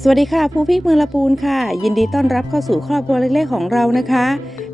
สวัสดีค่ะผู้พิกเมืองละปูนค่ะ ยินดีต้อนรับเข้าสู่ครอบครัวเล็กๆของเรานะคะ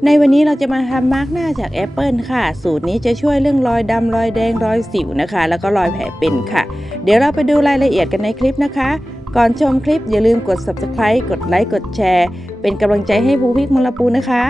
ในวันนี้เราจะมาทำมาร์กหน้าจากแอปเปิลค่ะ สูตรนี้จะช่วยเรื่องรอยดำรอยแดงรอยสิวนะคะ แล้วก็รอยแผลเป็นค่ะ เดี๋ยวเราไปดูรายละเอียดกันในคลิปนะคะ ก่อนชมคลิปอย่าลืมกด subscribe กดไลค์กดแชร์ เป็นกำลังใจให้ผู้พิกเมืองละปูนนะคะ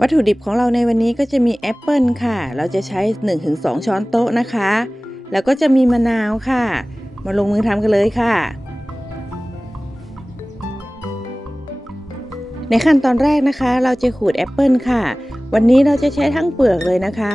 วัตถุดิบของเราในวันนี้ก็จะมีแอปเปิลค่ะ เราจะใช้ 1-2 ช้อนโต๊ะนะคะ แล้วก็จะมีมะนาวค่ะ มาลงมือทำกันเลยค่ะ ในขั้นตอนแรกนะคะ เราจะขูดแอปเปิลค่ะ วันนี้เราจะใช้ทั้งเปลือกเลยนะคะ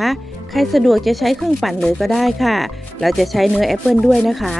ใครสะดวกจะใช้เครื่องปั่นเลยก็ได้ค่ะ เราจะใช้เนื้อแอปเปิลด้วยนะคะ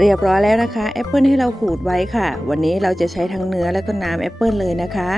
เรียบร้อยแล้วนะคะแอปเปิลที่เราขูดไว้ค่ะ วันนี้เราจะใช้ทั้งเนื้อและก็น้ำแอปเปิลเลยนะคะ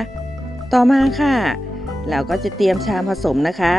ต่อมาค่ะ เราก็จะเตรียมชามผสมนะคะ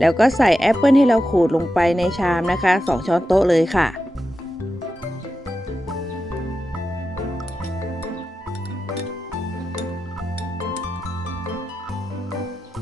แล้วก็ใส่แอปเปิลที่เราขูดลงไปในชามนะคะ 2 ช้อนโต๊ะเลยค่ะ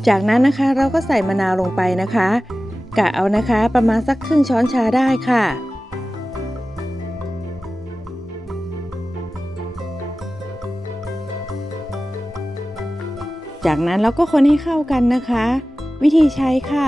จากนั้นนะคะเราก็ใส่มะนาวลงไปนะคะ กะเอานะคะ ประมาณสักครึ่งช้อนชาได้ค่ะ จากนั้นเราก็คนให้เข้ากันนะคะ วิธีใช้ค่ะ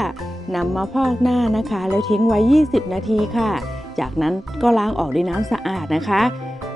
นำมาพอกหน้านะคะ แล้วทิ้งไว้ 20 นาทีค่ะ จากนั้นก็ล้างออกด้วยน้ำสะอาดนะคะ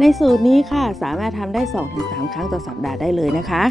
ในสูตรนี้ค่ะสามารถทำได้ 2-3 ครั้งต่อสัปดาห์ได้เลยนะคะ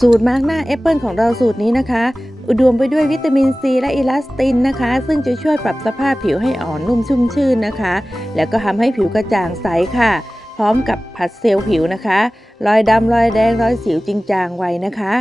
สูตรมาร์กหน้าแอปเปิลของเราสูตรนี้นะคะ อุดมไปด้วยวิตามินซีและอิลาสตินนะคะ ซึ่งจะช่วยปรับสภาพผิวให้อ่อนนุ่มชุ่มชื่นนะคะ แล้วก็ทำให้ผิวกระจ่างใสค่ะ พร้อมกับผัดเซลล์ผิวนะคะ รอยดำรอยแดงรอยสิวจริงจางไวนะคะ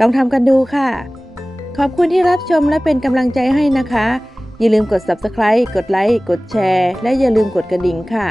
ลองทำกันดูค่ะ ขอบคุณที่รับชมและเป็นกำลังใจให้นะคะ อย่าลืมกด subscribe กดไลค์กดแชร์ และอย่าลืมกดกระดิ่งค่ะ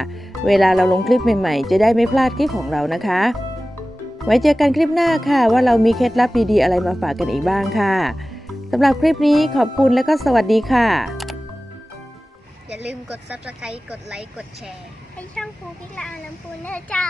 เวลาเราลงคลิปใหม่ๆ จะได้ไม่พลาดคลิปของเรานะคะ ไว้เจอกันคลิปหน้าค่ะ ว่าเรามีเคล็ดลับดีๆอะไรมาฝากกันอีกบ้างค่ะสำหรับคลิปนี้ขอบคุณและก็สวัสดีค่ะ อย่าลืมกด subscribe กดไลค์ กดแชร์ ให้ช่องภูพิกละอาลำปูนเนอเจ้า